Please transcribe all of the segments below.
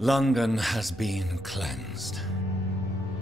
London has been cleansed.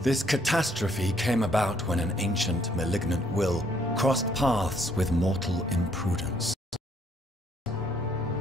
This catastrophe came about when an ancient malignant will crossed paths with mortal imprudence.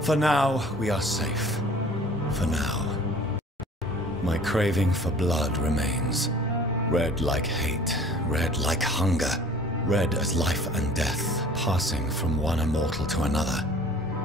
For now, we are safe. For now. My craving for blood remains. Red like hate, red like hunger, red as life and death, passing from one immortal to another,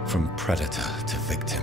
from predator to victim,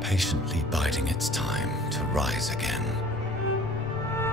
patiently biding its time to rise again.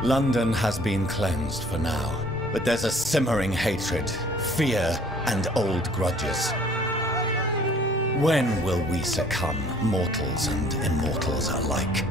London has been cleansed for now, but there's a simmering hatred, fear, and old grudges. When will we succumb, mortals and immortals alike?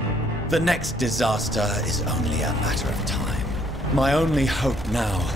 The next disaster is only a matter of time. My only hope now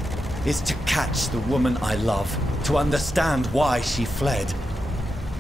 is to catch the woman I love, to understand why she fled,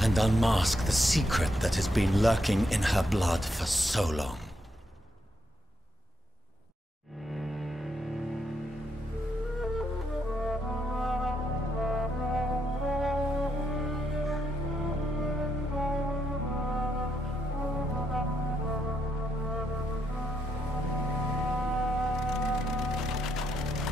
and unmask the secret that has been lurking in her blood for so long.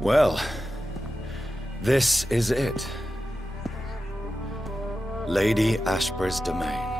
Well, this is it. Lady Ashbury's domain.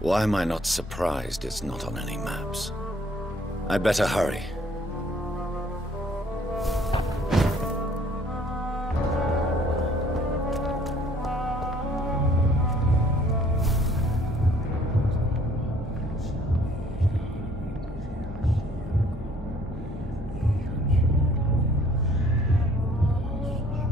Why am I not surprised it's not on any maps? I'd better hurry.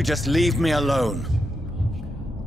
You just leave me alone?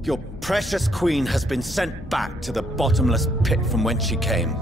Your precious queen has been sent back to the bottomless pit from whence she came.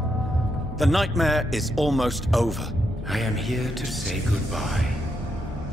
The nightmare is almost over. I am here to say goodbye.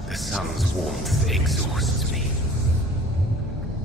The sun's warmth exhausts me.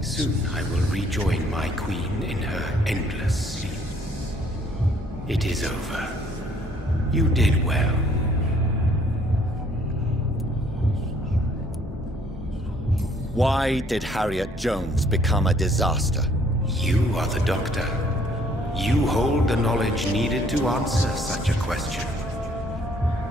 Soon I will rejoin my queen in her endless sleep. It is over. You did well. Why did Harriet Jones become a disaster? You are the doctor. You hold the knowledge needed to answer such a question.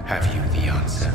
Have you the answer?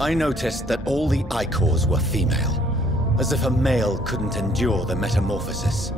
I noticed that all the Icors were female, as if a male couldn't endure the metamorphosis.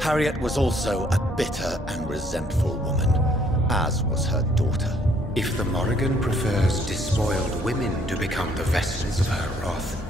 Harriet was also a bitter and resentful woman, as was her daughter. If the Morrigan prefers despoiled women to become the vessels of her wrath,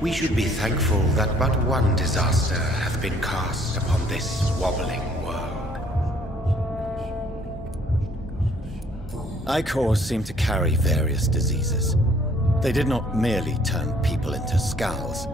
we should be thankful that but one disaster hath been cast upon this wobbling world. Icors seem to carry various diseases. They did not merely turn people into Skals.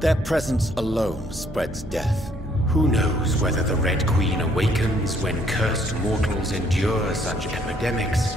Their presence alone spreads death. Who knows whether the Red Queen awakens when cursed mortals endure such epidemics,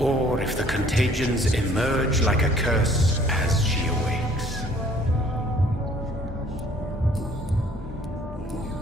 or if the contagions emerge like a curse as she awakes.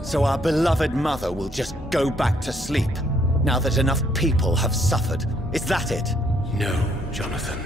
So our beloved mother will just go back to sleep, now that enough people have suffered. Is that it? No, Jonathan.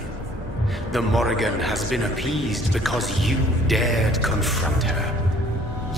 The Morrigan has been appeased because you dared confront her.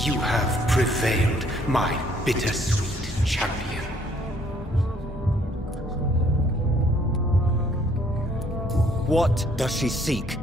You have prevailed, my bittersweet champion. What does she seek?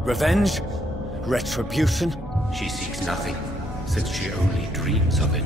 Revenge? Retribution? She seeks nothing, since she only dreams of it.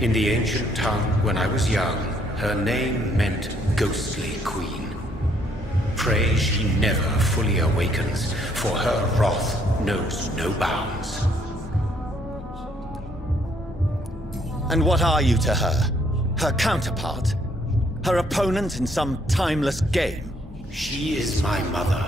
In the ancient tongue, when I was young, her name meant Ghostly Queen. Pray she never fully awakens, for her wrath knows no bounds. And what are you to her? Her counterpart? Her opponent in some timeless game? She is my mother,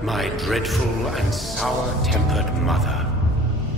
my dreadful and sour-tempered mother.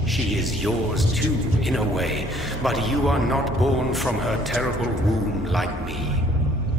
She is yours too, in a way, but you are not born from her terrible womb like me.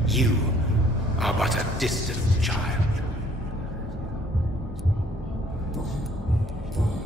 You are but a distant child.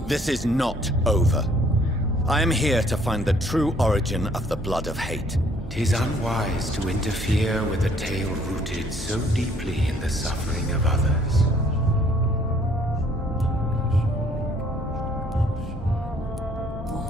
This is not over. I am here to find the true origin of the blood of hate. Tis unwise to interfere with a tale rooted so deeply in the suffering of others.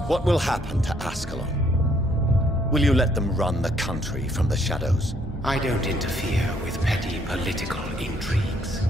What will happen to Ascalon? Will you let them run the country from the shadows? I don't interfere with petty political intrigues.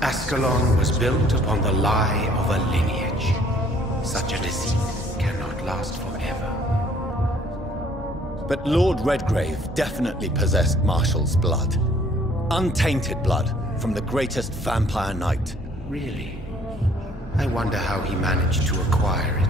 Ascalon was built upon the lie of a lineage. Such a deceit last forever. But Lord Redgrave definitely possessed Marshall's blood. Untainted blood from the greatest vampire knight. Really? I wonder how he managed to acquire it.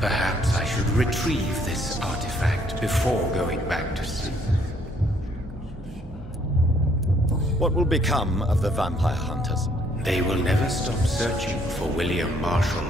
Perhaps I should retrieve this artifact before going back to sleep. What will become of the vampire hunters? They will never stop searching for William Marshall,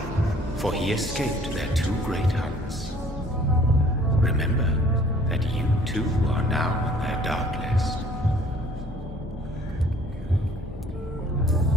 for he escaped their two great hunts. Remember that you too are now on their dark list.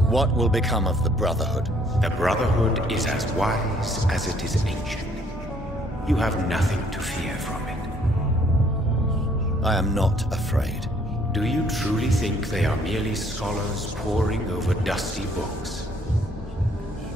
What will become of the Brotherhood? The Brotherhood is as wise as it is ancient. You have nothing to fear from it. I am not afraid. Do you truly think they are merely scholars poring over dusty books?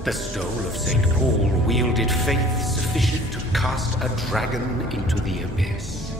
The stole of St. Paul wielded faith sufficient to cast a dragon into the abyss.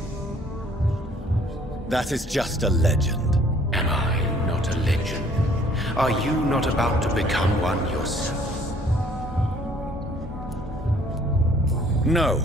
That is just a legend. Am I not a legend? Are you not about to become one yourself? No.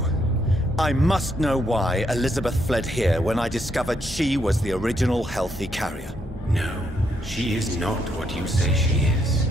I must know why Elizabeth fled here when I discovered she was the original healthy carrier. No, she is not what you say she is.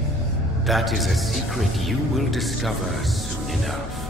That is a secret you will discover soon enough.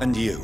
And you?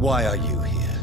Why are you here?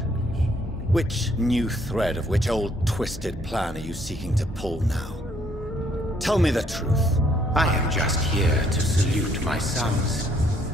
Which new thread of which old twisted plan are you seeking to pull now? Tell me the truth. I am just here to salute my sons,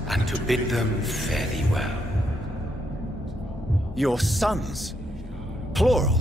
and to bid them fare thee well. Your sons? Plural?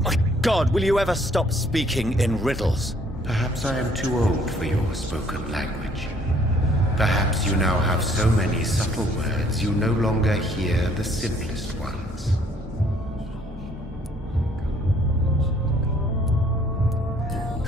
My god, will you ever stop speaking in riddles? Perhaps I am too old for your spoken language. Perhaps you now have so many subtle words you no longer hear the simplest ones.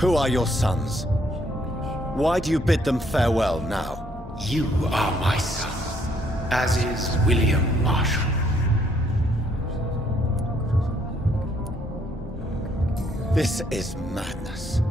Who are your sons? Why do you bid them farewell now? You are my son, as is William Marshall. This is madness.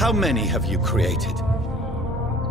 How many have you created?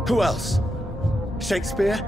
Who else? Shakespeare?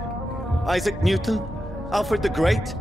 Isaac Newton? Alfred the Great?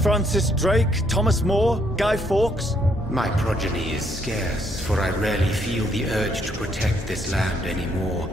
Francis Drake? Thomas More? Guy Fawkes? My progeny is scarce, for I rarely feel the urge to protect this land anymore.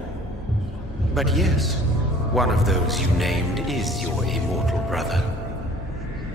But yes, one of those you named is your immortal brother.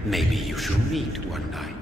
Maybe you shall meet one night.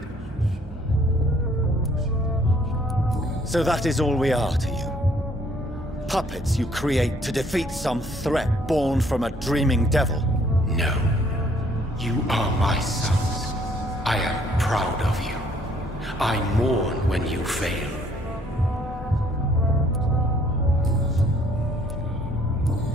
So that is all we are to you? Puppets you create to defeat some threat born from a dreaming devil? No. You are my sons. I am proud of you. I mourn when you fail.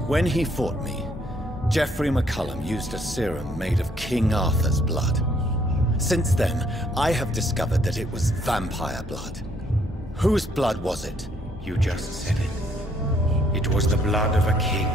When he fought me, Geoffrey McCullum used a serum made of King Arthur's blood. Since then, I have discovered that it was vampire blood. Whose blood was it? You just said it. It was the blood of a king.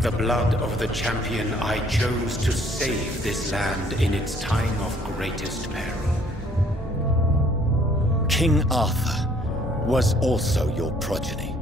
The blood of the champion I chose to save this land in its time of greatest peril. King Arthur was also your progeny.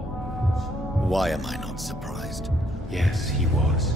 Why am I not surprised? Yes, he was.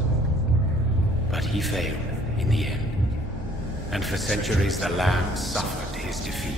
But he failed in the end. And for centuries the land suffered his defeat.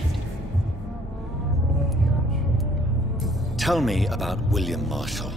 Tell me about William Marshall.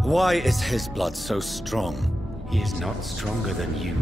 Why is his blood so strong? He is not stronger than you,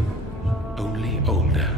only older.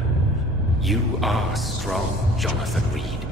You are strong, Jonathan Reid.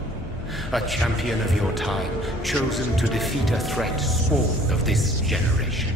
A champion of your time, chosen to defeat a threat spawn of this generation.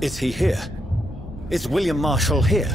Is he here? Is William Marshall here?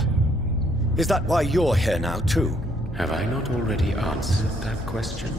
Is that why you're here now, too? Have I not already answered that question?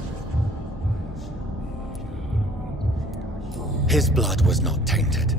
His blood was not tainted.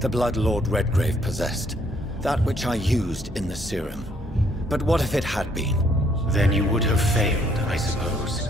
The blood Lord Redgrave possessed. That which I used in the serum. But what if it had been? Then you would have failed, I suppose.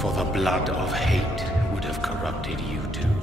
For the blood of hate would have corrupted you too.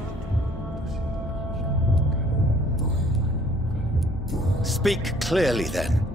Speak clearly then.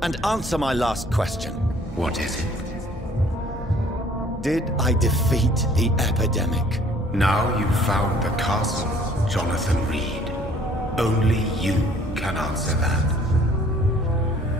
And answer my last question. What is it? Did I defeat the epidemic? Now you've found the castle, Jonathan Reid. Only you can answer that.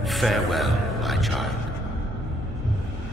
Farewell, my child.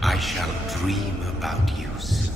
I shall dream about you soon.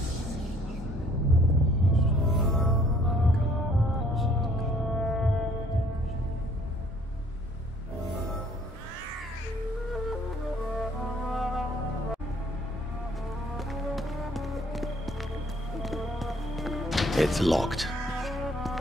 It's locked.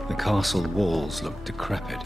The castle walls look decrepit.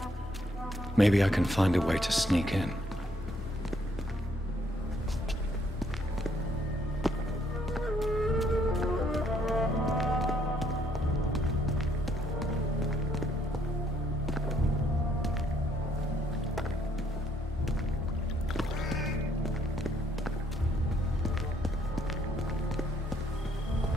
Maybe I can find a way to sneak in.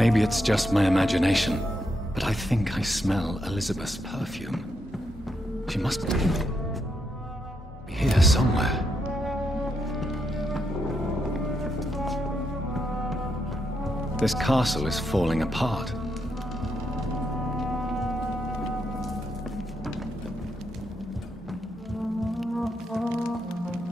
Maybe it's just my imagination, but I think I smell Elizabeth's perfume. She must be here somewhere. This castle is falling apart.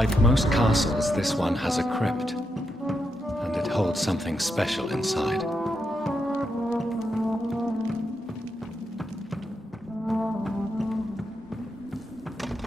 Like most castles, this one has a crypt, and it holds something special inside.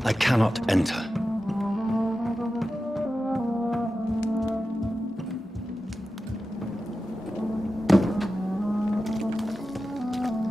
I cannot enter.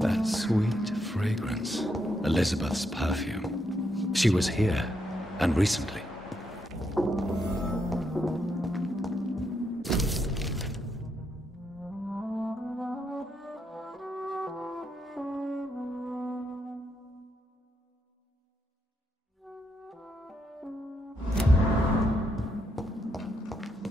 That sweet fragrance. Elizabeth's perfume. She was here, and recently.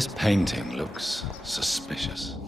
This painting looks suspicious.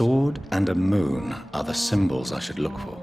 Sword and a moon are the symbols I should look for.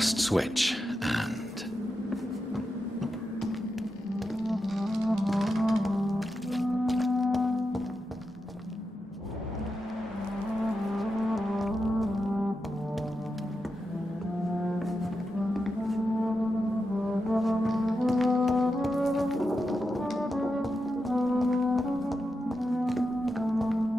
Last switch, and...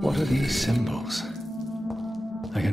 What are these symbols?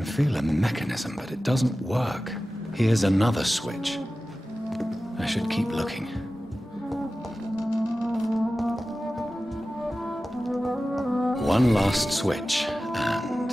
I can feel a mechanism, but it doesn't work. Here's another switch. I should keep looking. One last switch, and...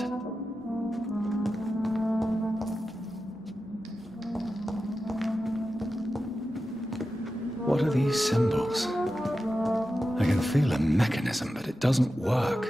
What are these symbols? I can feel a mechanism, but it doesn't work.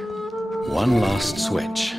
One last switch,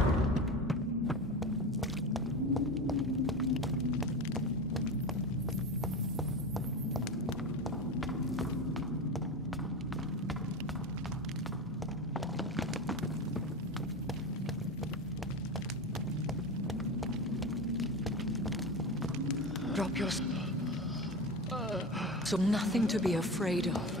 So nothing to be afraid of.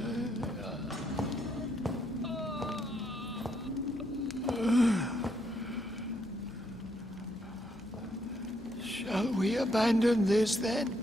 Shall we abandon this then?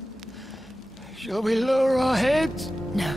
Shall we lower our heads? No.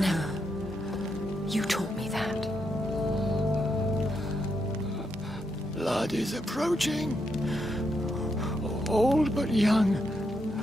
Never. You taught me that. Blood is approaching. Old but young.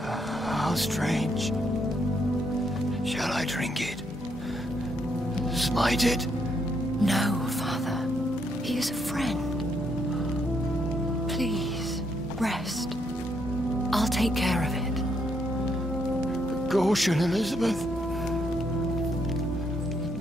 How strange. Drink it? Smite it? No, Father. He is a friend. Please, rest. I'll take care of it. Caution, Elizabeth.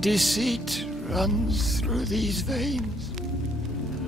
Deceit runs through these veins.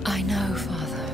I know, Father.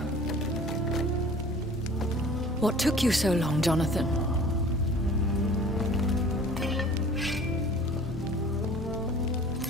What took you so long, Jonathan?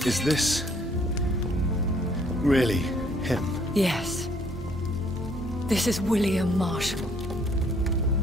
Is this... really him? Yes. This is William Marshall.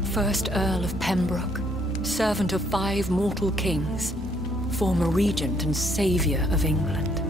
First Earl of Pembroke, servant of five mortal kings, former regent and savior of England.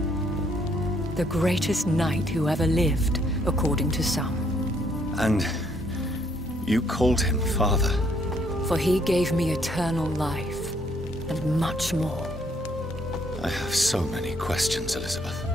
The greatest knight who ever lived, according to some. And... you called him father? For he gave me eternal life, and much more. I have so many questions, Elizabeth.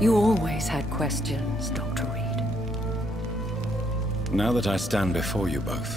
You always had questions, Dr. Reid. Now that I stand before you both,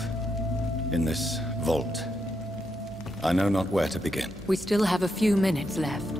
in this vault, I know not where to begin. We still have a few minutes left.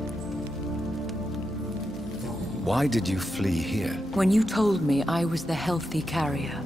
Why did you flee here? When you told me I was the healthy carrier,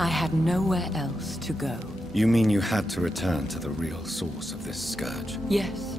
I had nowhere else to go. You mean you had to return to the real source of this scourge? Yes,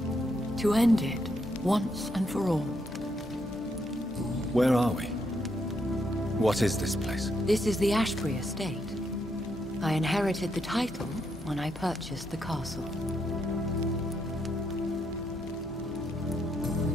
to end it, once and for all. Where are we? What is this place? This is the Ashbury estate. I inherited the title when I purchased the castle.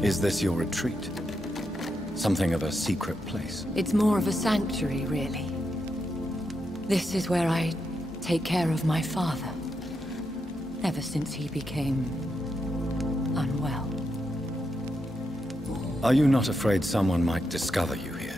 Is this your retreat? Something of a secret place? It's more of a sanctuary, really. This is where I take care of my father. Ever since he became... unwell. Are you not afraid someone might discover you here?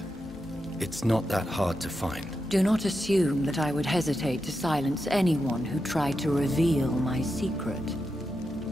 It's not that hard to find. Do not assume that I would hesitate to silence anyone who tried to reveal my secret.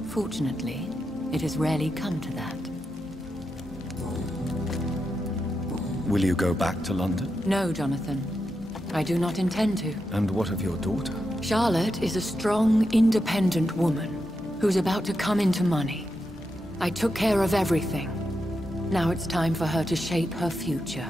Fortunately, it has rarely come to that. Will you go back to London? No, Jonathan. I do not intend to. And what of your daughter? Charlotte is a strong, independent woman who's about to come into money. I took care of everything. Now it's time for her to shape her future.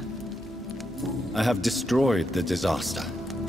I have destroyed the disaster,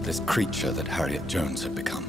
this creature that Harriet Jones had become.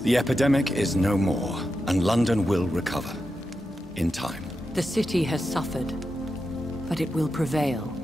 The epidemic is no more, and London will recover. In time. The city has suffered, but it will prevail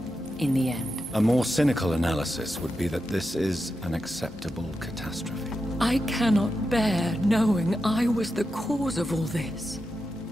in the end. A more cynical analysis would be that this is an acceptable catastrophe. I cannot bear knowing I was the cause of all this.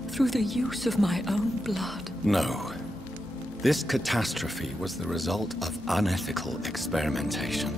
Through the use of my own blood. No. This catastrophe was the result of unethical experimentation.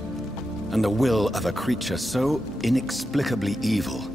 And the will of a creature so inexplicably evil,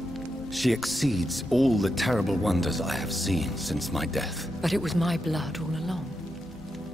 she exceeds all the terrible wonders I have seen since my death. But it was my blood all along.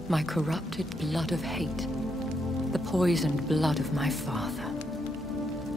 My corrupted blood of hate. The poisoned blood of my father.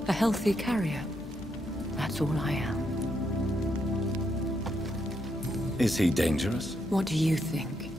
A healthy carrier. That's all I am. Is he dangerous? What do you think?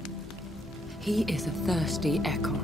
He is a thirsty echo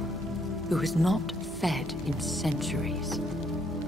who has not fed in centuries.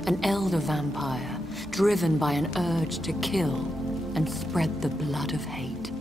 An elder vampire, driven by an urge to kill and spread the blood of hate.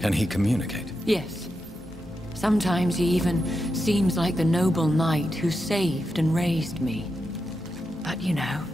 Can he communicate? Yes. Sometimes he even seems like the noble knight who saved and raised me. But you know,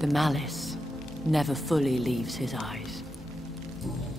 the malice never fully leaves his eyes.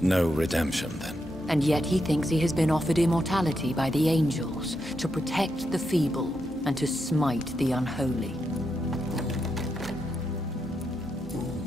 No redemption, then. And yet he thinks he has been offered immortality by the angels to protect the feeble and to smite the unholy.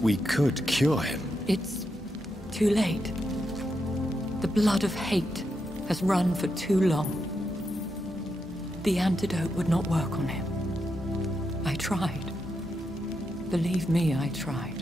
We could cure him. It's too late. The blood of hate has run for too long. The antidote would not work on him. I tried. Believe me, I tried.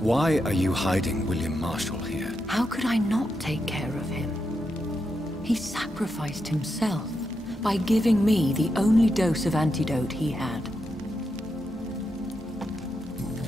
Why are you hiding William Marshall here? How could I not take care of him? He sacrificed himself by giving me the only dose of antidote he had.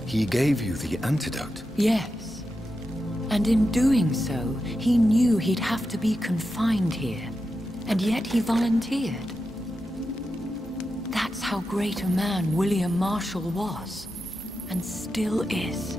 He gave you the antidote? Yes. And in doing so, he knew he'd have to be confined here. And yet he volunteered. That's how great a man William Marshall was. And still is.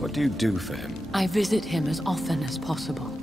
What do you do for him? I visit him as often as possible.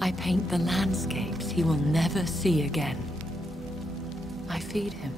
I paint the landscapes he will never see again. I feed him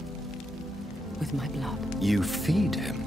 with my blood. You feed him?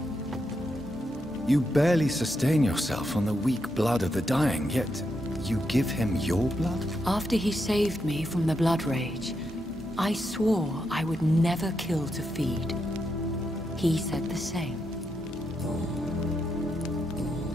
You barely sustain yourself on the weak blood of the dying, yet you give him your blood? After he saved me from the blood rage, I swore I would never kill to feed. He said the same.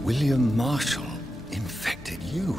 William Marshall infected you.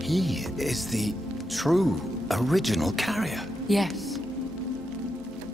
He is the true, original carrier. Yes.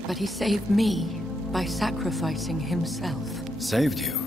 But he saved me by sacrificing himself. Saved you?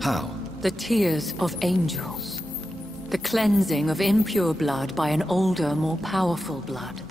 How? The tears of angels. The cleansing of impure blood by an older, more powerful blood.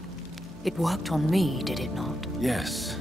It worked on me, did it not? Yes.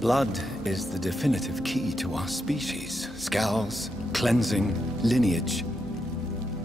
Blood is the definitive key to our species. Skals, cleansing, lineage.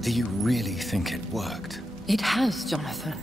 Do you really think it worked? It has, Jonathan.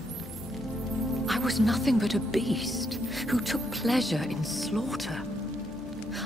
I was nothing but a beast who took pleasure in slaughter.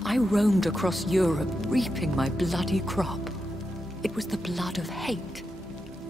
I roamed across Europe, reaping my bloody crop. It was the blood of hate.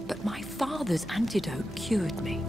But my father's antidote cured me.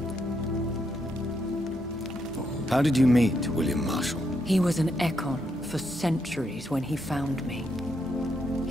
How did you meet William Marshall? He was an Ekon for centuries when he found me.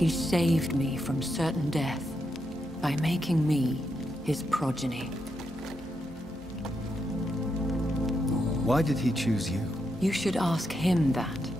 He saved me from certain death by making me his progeny. Why did he choose you? You should ask him that.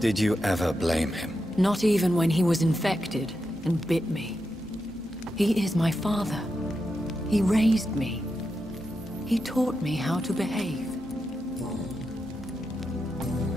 Did you ever blame him? Not even when he was infected and bit me. He is my father. He raised me. He taught me how to behave.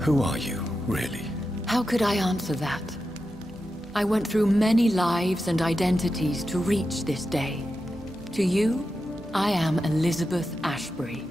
Who are you, really? How could I answer that? I went through many lives and identities to reach this day. To you, I am Elizabeth Ashbury,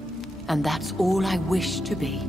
and that's all I wish to be.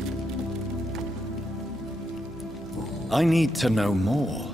I need to know more.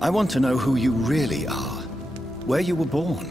I want to know who you really are. Where you were born.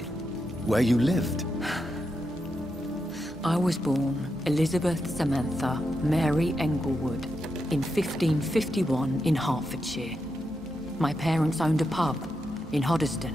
Where you lived. I was born Elizabeth Samantha Mary Englewood in 1551 in Hertfordshire. My parents owned a pub in Hoddesdon.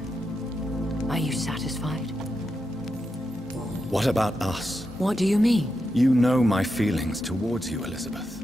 Are you satisfied? What about us? What do you mean? You know my feelings towards you, Elizabeth.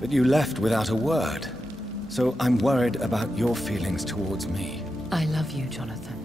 But you left without a word. So I'm worried about your feelings towards me. I love you, Jonathan.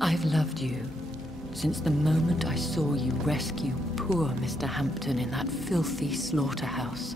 I've loved you since the moment I saw you rescue poor Mr. Hampton in that filthy slaughterhouse.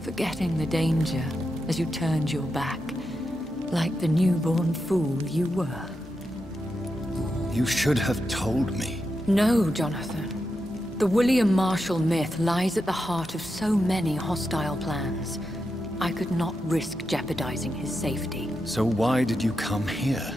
Forgetting the danger as you turned your back, like the newborn fool you were. You should have told me. No, Jonathan. The William Marshall myth lies at the heart of so many hostile plans. I could not risk jeopardizing his safety. So why did you come here?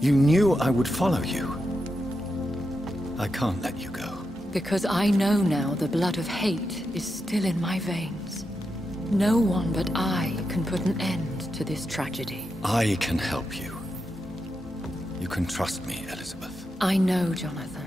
You knew I would follow you. I can't let you go. Because I know now the blood of hate is still in my veins. No one but I can put an end to this tragedy. I can help you. You can trust me, Elizabeth. I know, Jonathan.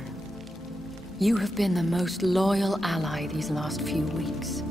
You have been the most loyal ally these last few weeks.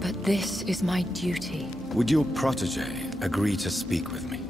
But this is my duty. Would your protege agree to speak with me?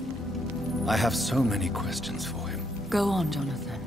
I have so many questions for him. Go on, Jonathan.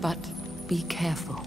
But be careful.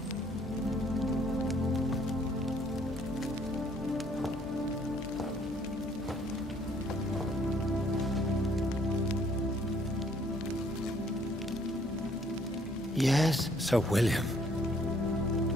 Yes? Sir William.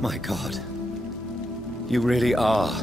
My God. You really are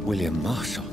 William Marshall.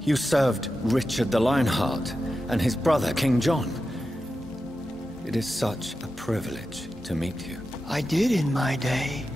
You served Richard the Lionheart and his brother, King John. It is such a privilege to meet you. I did in my day.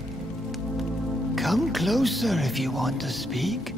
Come closer if you want to speak.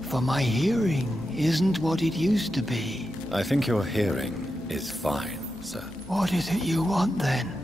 For my hearing isn't what it used to be. I think your hearing is fine, sir. What is it you want then?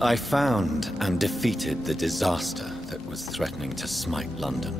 I found and defeated the disaster that was threatening to smite London.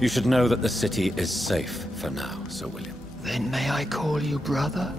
You should know that the city is safe for now, Sir William. Then may I call you brother?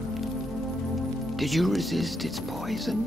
Did you resist its poison?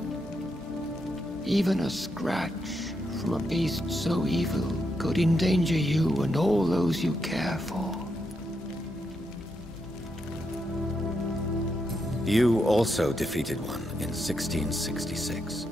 Even a scratch from a beast so evil could endanger you and all those you care for. You also defeated one in 1666.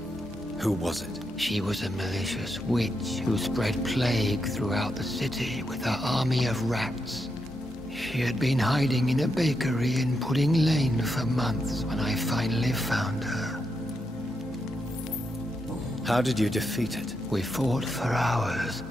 Who was it? She was a malicious witch who spread plague throughout the city with her army of rats. She had been hiding in a bakery in Pudding Lane for months when I finally found her. How did you defeat it? We fought for hours.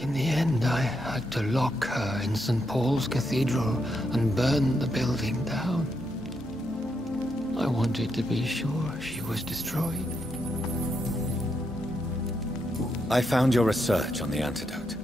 In the end, I had to lock her in St. Paul's Cathedral and burn the building down. I wanted to be sure she was destroyed. I found your research on the antidote.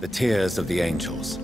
The Tears of the Angels.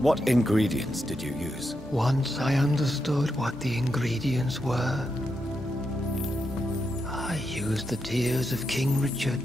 What ingredients did you use? Once I understood what the ingredients were, I used the tears of King Richard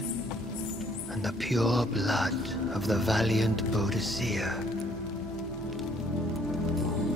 and the pure blood of the valiant Boadicea.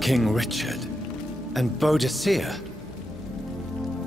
King Richard and Boadicea?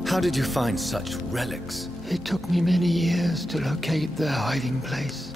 How did you find such relics? It took me many years to locate their hiding place.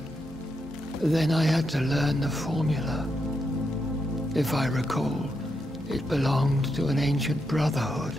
Then I had to learn the formula. If I recall, It belonged to an ancient brotherhood.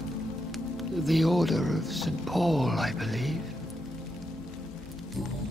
The Order of St. Paul, I believe.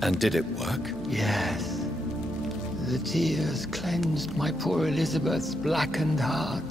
And did it work? Yes. The tears cleansed my poor Elizabeth's blackened heart.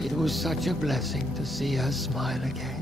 It was such a blessing to see her smile again.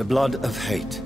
The blood of hate.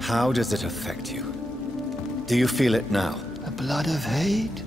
How does it affect you? Do you feel it now? The blood of hate?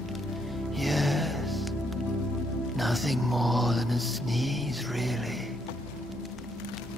Yes. Nothing more than a sneeze, really.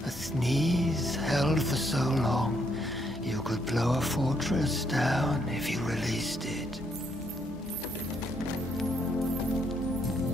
A sneeze held for so long, you could blow a fortress down if you released it.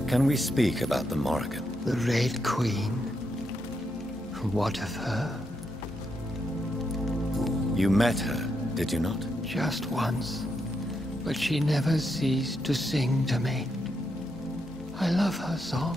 Can we speak about the Morrigan? The Red Queen? What of her? You met her, did you not? Just once. But she never ceased to sing to me. I love her song.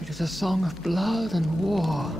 It is a song of blood and war.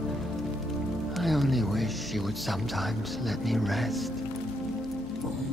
I only wish she would sometimes let me rest.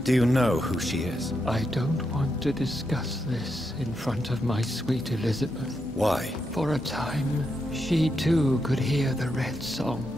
Do you know who she is? I don't want to discuss this in front of my sweet Elizabeth. Why? For a time, she too could hear the Red Song.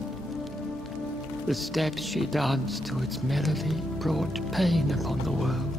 The steps she danced to its melody brought pain upon the world.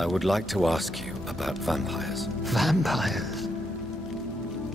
I would like to ask you about vampires. Vampires?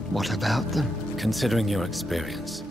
What about them? Considering your experience,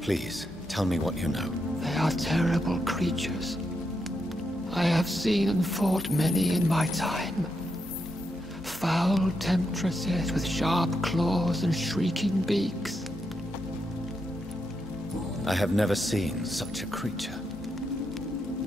please tell me what you know. They are terrible creatures. I have seen and fought many in my time. Foul temptresses with sharp claws and shrieking beaks. I have never seen such a creature.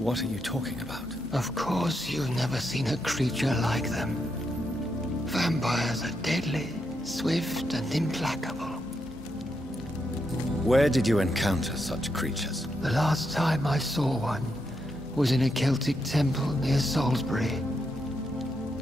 What are you talking about? Of course you've never seen a creature like them. Vampires are deadly, swift and implacable. Where did you encounter such creatures? The last time I saw one was in a Celtic temple near Salisbury.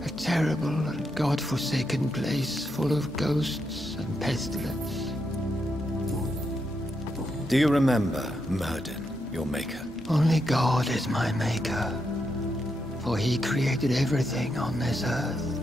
A terrible and god-forsaken place full of ghosts and pestilence. Do you remember Myrddin, your maker? Only God is my maker for he created everything on this earth.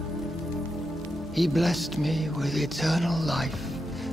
He blessed me with eternal life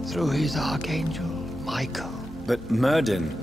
through his archangel, Michael. But Myrddin,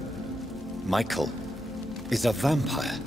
Michael, is a vampire.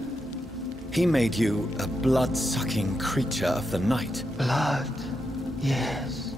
He made you a blood-sucking creature of the night. Blood, yes.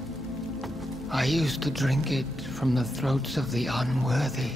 I used to drink it from the throats of the unworthy.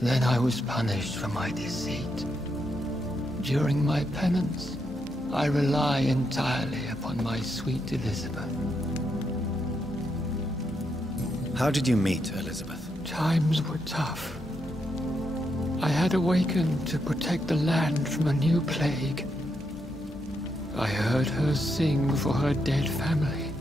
Then I was punished for my deceit. During my penance, I rely entirely upon my sweet Elizabeth. How did you meet Elizabeth? Times were tough. I had awakened to protect the land from a new plague. I heard her sing for her dead family.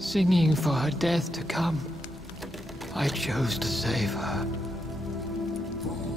Singing for her death to come. I chose to save her.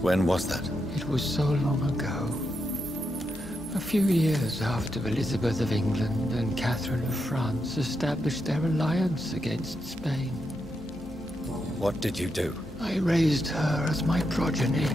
When was that? It was so long ago. A few years after Elizabeth of England and Catherine of France established their alliance against Spain. What did you do? I raised her as my progeny.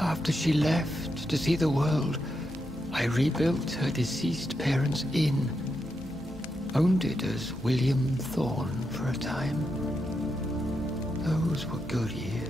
After she left to see the world, I rebuilt her deceased parents' inn. Owned it as William Thorne for a time. Those were good years.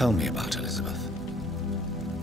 Tell me about Elizabeth.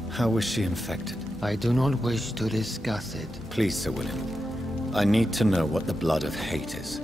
How was she infected? I do not wish to discuss it. Please, Sir William. I need to know what the blood of hate is.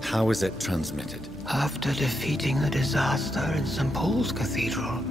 How is it transmitted? After defeating the disaster in St. Paul's Cathedral,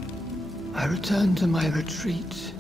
I returned to my retreat,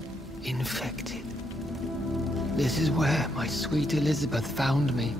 infected. This is where my sweet Elizabeth found me,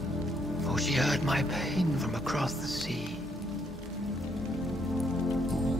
for she heard my pain from across the sea.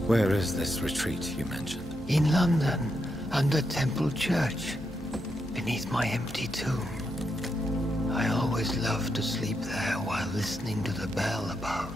Where is this retreat you mentioned? In London, under Temple Church, beneath my empty tomb. I always loved to sleep there while listening to the bell above.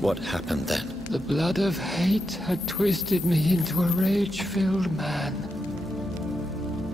What happened then? The blood of hate had twisted me into a rage-filled man.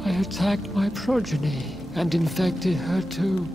I attacked my progeny and infected her too.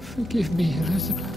Forgive me, Elizabeth.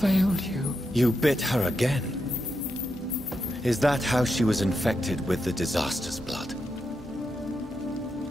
Failed you. You bit her again. Is that how she was infected with the disaster's blood?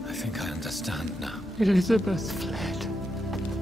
I think I understand now. Elizabeth fled,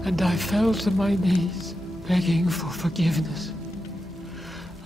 and I fell to my knees, begging for forgiveness.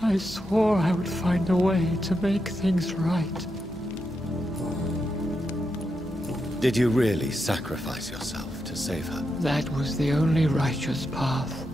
I swore I would find a way to make things right. Did you really sacrifice yourself to save her? That was the only righteous path.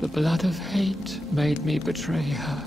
The blood of hate made me betray her.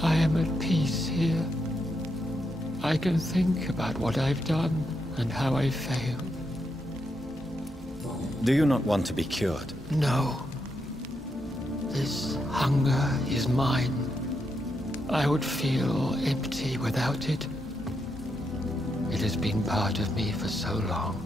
I am at peace here. I can think about what I've done and how I failed. Do you not want to be cured? No. This hunger is mine. I would feel empty without it. It has been part of me for so long.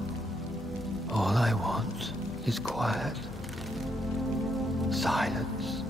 All I want is quiet. Silence.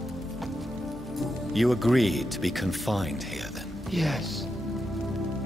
You agreed to be confined here, then? Yes.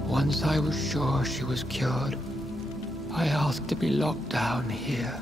Once I was sure she was cured, I asked to be locked down here.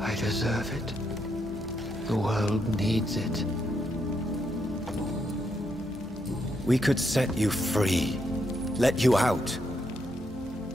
I deserve it. The world needs it. We could set you free. Let you out.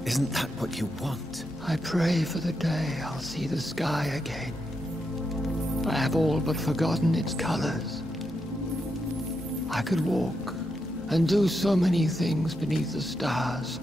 Isn't that what you want? I pray for the day I'll see the sky again. I have all but forgotten its colors. I could walk and do so many things beneath the stars.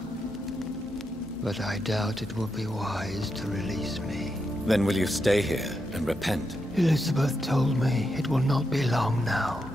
But I doubt it will be wise to release me. Then will you stay here and repent? Elizabeth told me it will not be long now.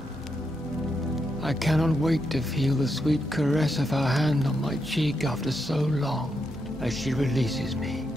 I cannot wait to feel the sweet caress of her hand on my cheek after so long as she releases me.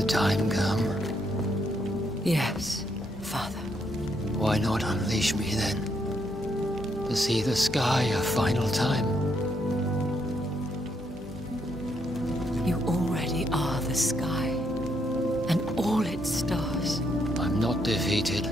The time come? Yes, Father. Why not unleash me then? To see the sky a final time. You already are the sky, and all its stars. I'm not defeated,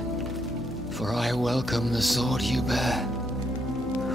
for I welcome the sword you bear.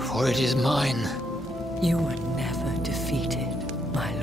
For it is mine. You were never defeated, my lord.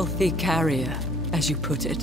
This healthy carrier, as you put it.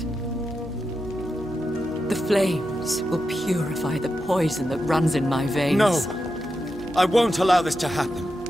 The flames will purify the poison that runs in my veins. No! I won't allow this to happen.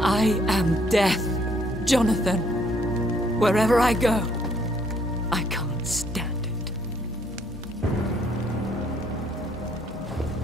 I am death, Jonathan. Wherever I go, I can't stand it.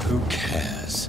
Who cares?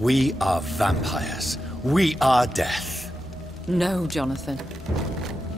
We are vampires. We are death. No, Jonathan.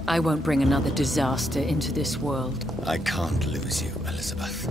I won't bring another disaster into this world. I can't lose you, Elizabeth.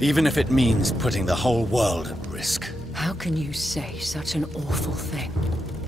Even if it means putting the whole world at risk. How can you say such an awful thing?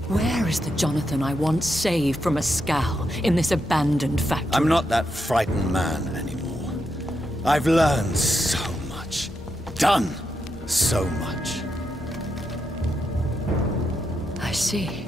Where is the Jonathan I once saved from a Skal in this abandoned factory? I'm not that frightened man anymore. I've learned so much. Done so much. I see.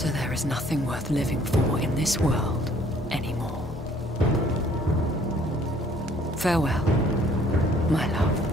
So there is nothing worth living for in this world anymore. Farewell, my love.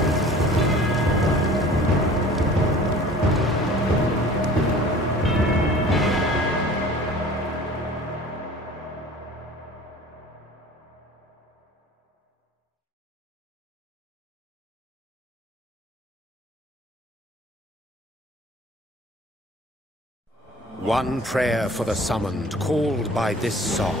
One prayer for the summoned, called by this song.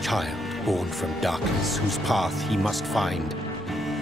Child born from darkness, whose path he must find.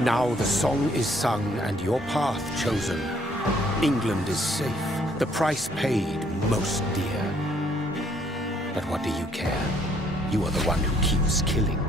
Now the song is sung and your path chosen. England is safe, the price paid most dear. But what do you care? You are the one who keeps killing.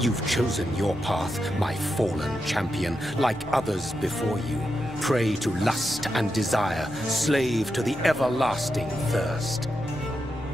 You've chosen your path, my fallen champion, like others before you. Prey to lust and desire, slave to the everlasting thirst.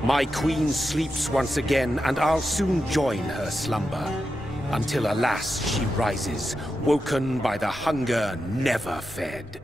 My queen sleeps once again, and I'll soon join her slumber. Until alas, she rises, woken by the hunger never fed.